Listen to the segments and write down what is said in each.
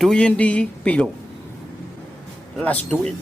ဒူရင်ဒီပြီလို့ let's do it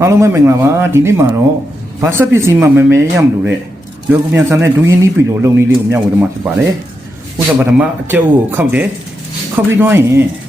အားလုံးပဲမင်္ဂလာပါဒီနေ့မှာတော့ဘာဆက်ပစ္စည်းမှမမဲရမလို့တဲ့လောကမြန်ဆန်တဲ့ဒူရင်ဒီပြီလို့လုံလေးလေးကိုမျှဝေတော့မှာဖြစ်ပါတယ်ဥစ္စာပထမအကျုပ်ကိုခောက်တယ်ခောက်ပြီးတော့ရင်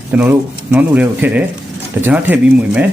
ကျွန်တော်တို့နွားတို့လေးကိုထည့်တယ်တကြားထည့်ပြီးမွေမယ်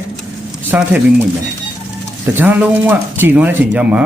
စားထည့်ပြီးမွေမယ်တကြားလုံးဝကြည်လွန်းတဲ့ချိန်ကျမှ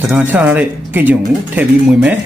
တကြားချရတဲ့ကိကြုံကိုထည့်ပြီးမွေမယ်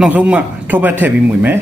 နောက်ဆုံးမှထောပတ်ထည့်ပြီးမွေမယ်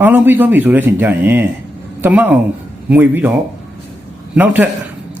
အားလုံးပြီးသွားပြီဆိုတဲ့ချိန်ကျရင်တမတ်အောင်မွေပြီးတော့နောက်ထပ်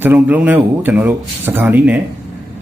သလုံးတစ်လုံးလေးကိုကျွန်တော်တို့စကားလေးနဲ့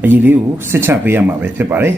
အရင်လေးကိုစစ်ချပေးရမှာပဲဖြစ်ပါတယ်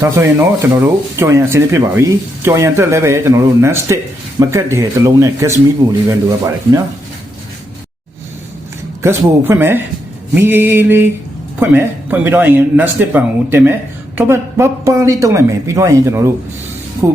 ဒါဆိုရင်တော့ကျွန်တော်တို့ကြော်ရံစင်းလေးဖြစ်ပါပြီကြော်ရံတက်လည်းပဲကျွန်တော်တို့ non stick မကတ်တဲ့တစ်လုံးနဲ့ gas မီးပူလေးပဲလိုအပ်ပါတယ်ခင်ဗျာ gas ပူဖွင့်မယ်မီးအေးအေးလေးဖွင့်မယ်ဖွင့်ပြီးတော့ရင် non stick ပန်ကိုတင်မယ်တော့ပပပလေးတုံးလိုက်မယ်ပြီးတော့ရင်ကျွန်တော်တို့ခု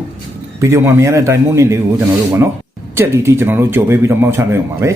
ဗီဒီယိုမှာမြင်ရတဲ့ diamond နစ်လေးကိုကျွန်တော်တို့ပေါ့နော်ကြက်တီတီကျွန်တော်တို့ကြော်ပေးပြီးတော့မောက်ချလိုက်အောင်ပါပဲ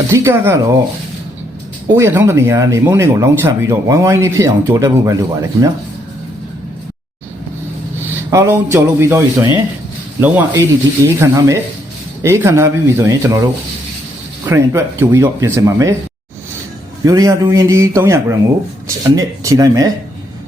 အဓိကကတော့အိုးရထောင်းတနေရကနေမုံနစ်ကိုလောင်းချပြီးတော့ဝိုင်းဝိုင်းလေးဖြစ်အောင်ကြော်တတ်ဖို့ပဲလိုပါတယ်ခင်ဗျာအားလုံးကြော်လုပ်ပြီးတော့ပြီဆိုရင်လုံးဝ ADT အေးခံထားမယ်အေးခံထားပြီးပြီဆိုရင်ကျွန်တော်တို့ခရင်အတွက်ကြိုပြီးတော့ပြင်ဆင်ပါမယ်ယူရီးယားတူရင်ဒီ300 g ကိုအနစ်ခြိလိုက်မယ်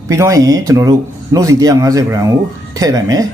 ပြီးတော့ရင်ကျွန်တော်တို့နှုတ်စီ150 g ကို ထည့်လိုက်မယ်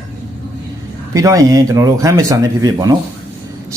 ပြီးတော့ရင်ကျွန်တော်တို့ခမ်းမစ်ဆာနဲ့ဖြစ်ဖြစ်ပေါ့နော်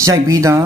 ရိုက်ပြီးသား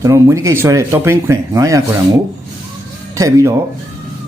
ကျွန်တော်မွေးနေ့ကိတ်ဆွဲတဲ့ topping cream 900 g ကိုထည့်ပြီးတော့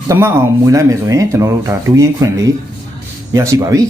တမတ်အောင်မွေလိုက်မယ်ဆိုရင်ကျွန်တော်တို့ဒါဒူးရင် cream လေးရရှိပါပြီ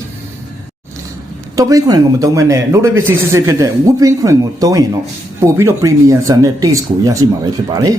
topping cream ကိုမသုံးမဲ့နဲ့နှုတ်တဲ့ပစ္စည်းစစ်စစ်ဖြစ်တဲ့ whipping cream ကိုသုံးရင်တော့ပို့ပြီးတော့ premium ဆန်တဲ့ taste ကိုရရှိမှာပဲဖြစ်ပါတယ်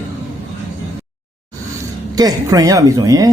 ကဲ cream ရပြီဆိုရင်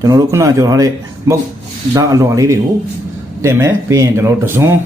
ကျွန်တော်တို့ခုနကြော်ထားတဲ့မုတ်သားအလွန်လေးတွေကို တင်မယ်ပြီးရင်ကျွန်တော်တို့တစွန်း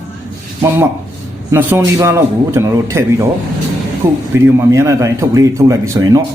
မမနှစ်စုံနီးပါးလောက်ကိုကျွန်တော်တို့ထည့်ပြီးတော့ခုဗီဒီယိုမှာမြင်ရတဲ့အတိုင်းထုတ်လေးထုတ်လိုက်ပြီဆိုရင်တော့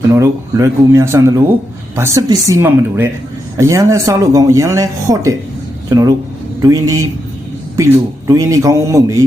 ကျွန်တော်တို့လွယ်ကူမြန်ဆန်တယ်လို့ဘာစပစ္စည်းမှမလိုတဲ့အရန်လဲစားလို့ကောင်းအရန်လဲ hot တဲ့ကျွန်တော်တို့ဒူရင်ဒီပီလိုဒူရင်ဒီကောင်းအောင်မုံလေး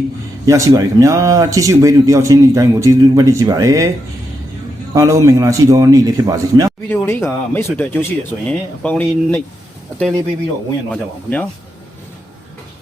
ရရှိပါပြီခင်ဗျာချစ်ရှုပေးသူတယောက်ချင်းဒီတိုင်းကိုကျေးဇူးတင်ရှိပါတယ်အားလုံးမင်္ဂလာရှိသောနေ့လေးဖြစ်ပါစေခင်ဗျာဗီဒီယိုလေးကမိတ်ဆွေတို့အကျိုးရှိတယ်ဆိုရင်အပေါင်းလေးနှိပ်အသေးလေးပေးပြီးတော့ဝင်ရတော့ကြပါအောင်ခင်ဗျာ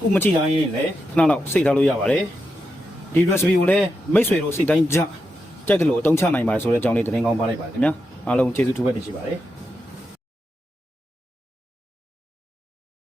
ဥမကြည့်တိုင်းလည်းခဏလောက်စိတ်ထားလို့ရပါတယ်ဒီ recipe ကိုလည်းမိတ်ဆွေတို့စိတ်တိုင်းကြကြိုက်တယ်လို့အသုံးချနိုင်ပါတယ်ဆိုတဲ့အကြောင်းလေးသတင်းကောင်းပါလိုက်ပါတယ်ခင်ဗျာအားလုံးကျေးဇူးတူပဲတင်ရှိပါတယ်